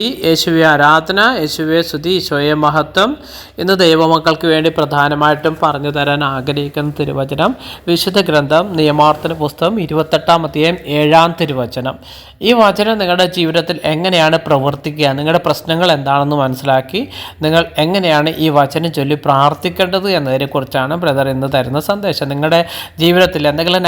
യേശുവെ ആരാധന യേശുവെ സ്തുതി ഈശോയെ മഹത്വം ഇന്ന് ദൈവമക്കൾക്ക് വേണ്ടി പ്രധാനമായിട്ടും പറഞ്ഞു തരാൻ ആഗ്രഹിക്കുന്ന തിരുവചനം വിശുദ്ധ ഗ്രന്ഥം നിയമാർത്ഥന പുസ്തകം ഇരുപത്തെട്ടാം അധ്യായം ഏഴാം തിരുവചനം. ഈ വചനം നിങ്ങളുടെ ജീവിതത്തിൽ എങ്ങനെയാണ് പ്രവർത്തിക്കുക നിങ്ങളുടെ പ്രശ്നങ്ങൾ എന്താണെന്ന് മനസ്സിലാക്കി നിങ്ങൾ എങ്ങനെയാണ് ഈ വചനം ചൊല്ലി പ്രാർത്ഥിക്കേണ്ടത് എന്നതിനെക്കുറിച്ചാണ് ബ്രദർ ഇന്ന് തരുന്ന സന്ദേശം. നിങ്ങളുടെ ജീവിതത്തിൽ എന്തെങ്കിലും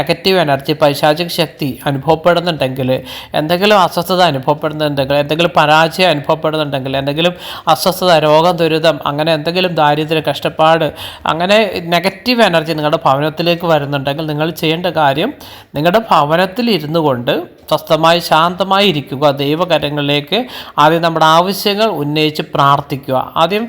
നെഗറ്റീവ് എനർജി പൈശാചിക ശക്തി അനുഭവപ്പെടുന്നുണ്ടെങ്കിൽ എന്തെങ്കിലും അസ്വസ്ഥത അനുഭവപ്പെടുന്നുണ്ടെങ്കിൽ എന്തെങ്കിലും പരാജയം തളർച്ച അനുഭവപ്പെടുന്നുണ്ടെങ്കിൽ എന്തെങ്കിലും അസ്വസ്ഥത രോഗം ദുരിതം അങ്ങനെ എന്തെങ്കിലും ദാരിദ്ര്യ കഷ്ടപ്പാട് അങ്ങനെ നെഗറ്റീവ് എനർജി നിങ്ങളുടെ ഭവനത്തിലേക്ക് വരുന്നുണ്ടെങ്കിൽ നിങ്ങൾ ചെയ്യേണ്ട കാര്യം നിങ്ങളുടെ ഭവനത്തിൽ ഇരുന്നു കൊണ്ട് സ്വസ്ഥമായി ശാന്തമായി ഇരിക്കുക. ദൈവകരങ്ങളിലേക്ക് ആദ്യം നമ്മുടെ ആവശ്യങ്ങൾ ഉന്നയിച്ച് പ്രാർത്ഥിക്കുക. ആദ്യം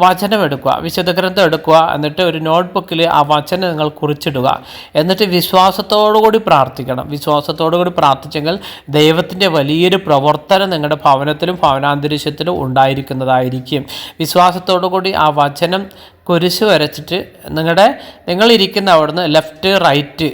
വചനമെടുക്കുക വിശുദ്ധ ഗ്രന്ഥം എടുക്കുക. എന്നിട്ട് ഒരു നോട്ട്ബുക്കിൽ ആ വചനം നിങ്ങൾ കുറിച്ചിടുക. എന്നിട്ട് വിശ്വാസത്തോടുകൂടി പ്രാർത്ഥിക്കണം. വിശ്വാസത്തോടുകൂടി പ്രാർത്ഥിച്ചെങ്കിൽ ദൈവത്തിന്റെ വലിയൊരു പ്രവർത്തനം നിങ്ങളുടെ ഭവനത്തിലും ഭവനാന്തരീക്ഷത്തിലും ഉണ്ടായിരിക്കുന്നതായിരിക്കും. വിശ്വാസത്തോടു കൂടി ആ വചനം കുരിശ് വരച്ചിട്ട് നിങ്ങളുടെ നിങ്ങളിരിക്കുന്ന അവിടുന്ന് ലെഫ്റ്റ് റൈറ്റ്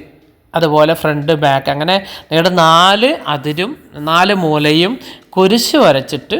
അതുപോലെ ഫ്രണ്ട് ബാക്ക് അങ്ങനെ നിങ്ങളുടെ നാല് അതിരും നാല് മൂലയും കുരിശ് വരച്ചിട്ട്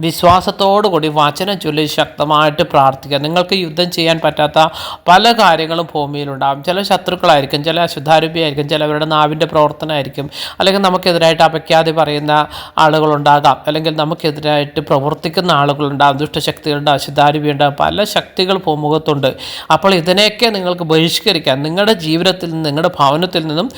വിശ്വാസത്തോടുകൂടി വചനം ചൊല്ലി ശക്തമായിട്ട് പ്രാർത്ഥിക്കുക. നിങ്ങൾക്ക് യുദ്ധം ചെയ്യാൻ പറ്റാത്ത പല കാര്യങ്ങളും ഭൂമിയിലുണ്ടാകും ചില ശത്രുക്കളായിരിക്കും ചില അശുദ്ധാരൂപിയായിരിക്കും ചിലവരുടെ നാവിന്റെ പ്രവർത്തനമായിരിക്കും. അല്ലെങ്കിൽ നമുക്കെതിരായിട്ട് അപയ്ക്കാതെ പറയുന്ന ആളുകളുണ്ടാകാം. അല്ലെങ്കിൽ നമുക്കെതിരായിട്ട് പ്രവർത്തിക്കുന്ന ആളുകളുണ്ടാകും. ദുഷ്ടശക്തികളുണ്ട് അശുദ്ധാരൂപിയുണ്ടാകും പല ശക്തികൾ ഭൂമുഖത്തുണ്ട്. അപ്പോൾ ഇതിനെയൊക്കെ നിങ്ങൾക്ക് ബഹിഷ്കരിക്കാൻ നിങ്ങളുടെ ജീവിതത്തിൽ നിന്നും നിങ്ങളുടെ ഭവനത്തിൽ നിന്നും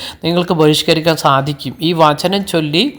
നിങ്ങൾക്ക് ബഹിഷ്കരിക്കാൻ സാധിക്കും. ഈ വചനം ചൊല്ലി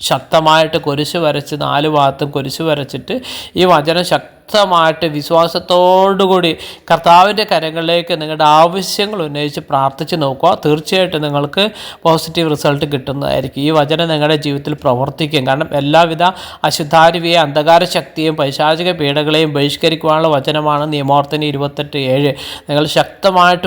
ശക്തമായിട്ട് കുരിശ് വരച്ച് നാല് ഭാഗത്തും കുരിശ് വരച്ചിട്ട് ഈ വചനം ശക്തി ശക്തമായിട്ട് വിശ്വാസത്തോടുകൂടി കർത്താവിന്റെ കരങ്ങളിലേക്ക് നിങ്ങളുടെ ആവശ്യങ്ങൾ ഉന്നയിച്ച് പ്രാർത്ഥിച്ച് നോക്കുക. തീർച്ചയായിട്ടും നിങ്ങൾക്ക് പോസിറ്റീവ് റിസൾട്ട് കിട്ടുന്നതായിരിക്കും. ഈ വചനം നിങ്ങളുടെ ജീവിതത്തിൽ പ്രവർത്തിക്കും. കാരണം എല്ലാവിധ അശുദ്ധാരുവിയെ അന്ധകാര ശക്തിയും പൈശാചിക പീഡകളെയും ബഹിഷ്കരിക്കുവാനുള്ള വചനമാണ് നിയമോർത്തിന് ഇരുപത്തെട്ട് ഏഴ്. നിങ്ങൾ ശക്തമായിട്ട്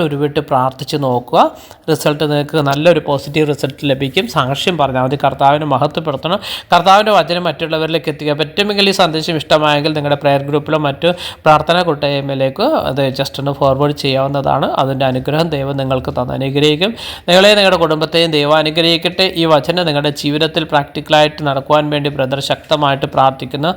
ഉരുവിട്ട് പ്രാർത്ഥിച്ച് നോക്കുക. റിസൾട്ട് നിങ്ങൾക്ക് നല്ലൊരു പോസിറ്റീവ് റിസൾട്ട് ലഭിക്കും. സാക്ഷ്യം പറഞ്ഞാൽ മതി. കർത്താവിനെ മഹത്വപ്പെടുത്തണം. കർത്താവിന്റെ വചനം മറ്റുള്ളവരിലേക്ക് എത്തിക്കുക. പറ്റുമെങ്കിൽ ഈ സന്ദേശം ഇഷ്ടമായെങ്കിൽ നിങ്ങളുടെ പ്രയർ ഗ്രൂപ്പിൽ ഗ്രൂപ്പിലോ മറ്റ് പ്രാർത്ഥനാ കൂട്ടായ്മയിലേക്ക് അത് ജസ്റ്റ് ഒന്ന് ഫോർവേഡ് ചെയ്യാവുന്നതാണ്. അതിന്റെ അനുഗ്രഹം ദൈവം നിങ്ങൾക്ക് തന്ന് അനുഗ്രഹിക്കും. നിങ്ങളെ നിങ്ങളുടെ കുടുംബത്തെയും ദൈവം അനുഗ്രഹിക്കട്ടെ. ഈ വചനം നിങ്ങളുടെ ജീവിതത്തിൽ പ്രാക്ടിക്കലായിട്ട് നടക്കുവാൻ വേണ്ടി ബ്രദർ ശക്തമായിട്ട് പ്രാർത്ഥിക്കുന്നു.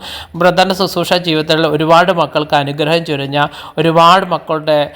ബ്രദറിന്റെ ശുശ്രൂഷ ജീവിതത്തിൽ ഒരുപാട് മക്കൾക്ക് അനുഗ്രഹം ചൊരിഞ്ഞ ഒരുപാട് മക്കളുടെ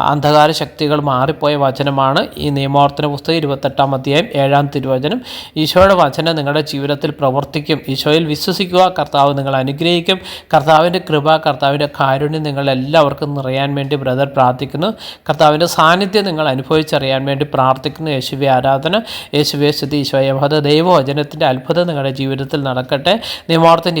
അന്ധകാര ശക്തികൾ മാറിപ്പോയ വചനമാണ് ഈ നിയമോർത്തന പുസ്തകം ഇരുപത്തെട്ടാം അധ്യായം ഏഴാം തിരുവചനം. ഈശോയുടെ വചനം നിങ്ങളുടെ ജീവിതത്തിൽ പ്രവർത്തിക്കും. ഈശോയിൽ വിശ്വസിക്കുക. കർത്താവ് നിങ്ങളെ അനുഗ്രഹിക്കും. കർത്താവിന്റെ കൃപ കർത്താവിന്റെ കാരുണ്യം നിങ്ങൾ എല്ലാവർക്കും നിറയാൻ വേണ്ടി ബ്രദർ പ്രാർത്ഥിക്കുന്നു. കർത്താവിന്റെ സാന്നിധ്യം നിങ്ങൾ അനുഭവിച്ചറിയാൻ വേണ്ടി പ്രാർത്ഥിക്കുന്നു. യേശുവി ആരാധന യേശുവെ സ്തുതി ഈശോയമഹത ദൈവവചനത്തിന്റെ അത്ഭുതം നിങ്ങളുടെ ജീവിതത്തിൽ നടക്കട്ടെ. നിയമോർത്തിന്റെ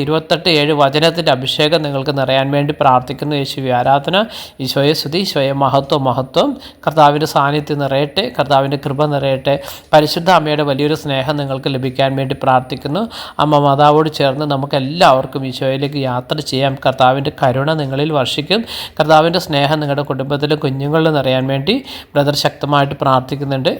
ഇരുപത്തെട്ട് ഏഴ് വചനത്തിന്റെ അഭിഷേകം നിങ്ങൾക്ക് നിറയാൻ വേണ്ടി പ്രാർത്ഥിക്കുന്നു. യേശുവി ആരാധന ഈശോയെ സ്തുതി ഈശോയെ മഹത്വം മഹത്വം. കർത്താവിന്റെ സാന്നിധ്യം നിറയട്ടെ. കർത്താവിന്റെ കൃപ നിറയട്ടെ. പരിശുദ്ധ അമ്മയുടെ വലിയൊരു സ്നേഹം നിങ്ങൾക്ക് ലഭിക്കാൻ വേണ്ടി പ്രാർത്ഥിക്കുന്നു. അമ്മ മാതാവോട് ചേർന്ന് നമുക്ക് എല്ലാവർക്കും ഈശോയിലേക്ക് യാത്ര ചെയ്യാം. കർത്താവിന്റെ കർത്താവിന്റെ കരുണ നിങ്ങളിൽ വർഷിക്കും. കർത്താവിന്റെ സ്നേഹം നിങ്ങളുടെ കുടുംബത്തിലും കുഞ്ഞുങ്ങളിലും നിറയാൻ വേണ്ടി ബ്രദർ ശക്തമായിട്ട് പ്രാർത്ഥിക്കുന്നുണ്ട്.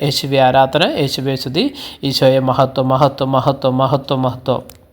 യേശുവി ആരാധന യേശുവേശുതി സ്തുതി. ഈശോയെ മഹത്വം മഹത്വം മഹത്വം മഹത്വം മഹത്വം.